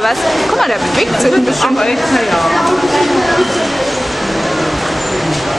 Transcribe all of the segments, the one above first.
mal, der bewegt sich ein bisschen.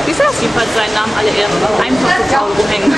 Siehst du das? Jedenfalls seinen Namen alle eher einfach faul rumhängen.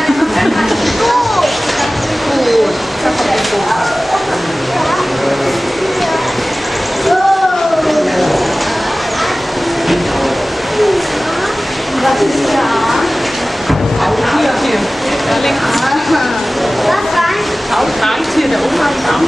Taubtier, der Oma hat.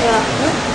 Die Lufttiere,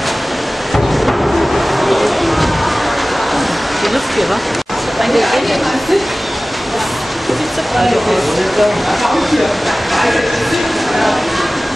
wa? Ein Gerät.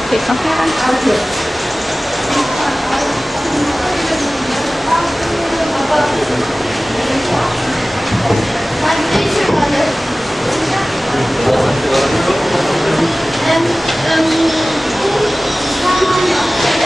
Geht noch mehr rein? Ähm, ähm,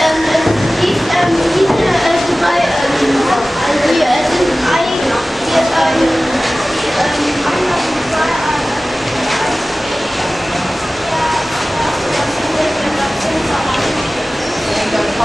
ähm, es gibt ähm,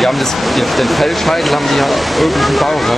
Die haben das, den Fellscheitel haben die ja irgendeinen Bau, ne?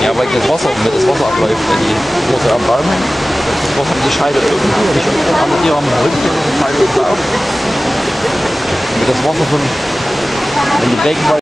Ja, weil das Wasser, mit das Wasser abläuft, wenn die große am Baum hängen. Das Wasser haben die Scheide irgendwie, und ich haben die am Rücken Scheide auf. Mit das Wasser von, wenn die Regenwald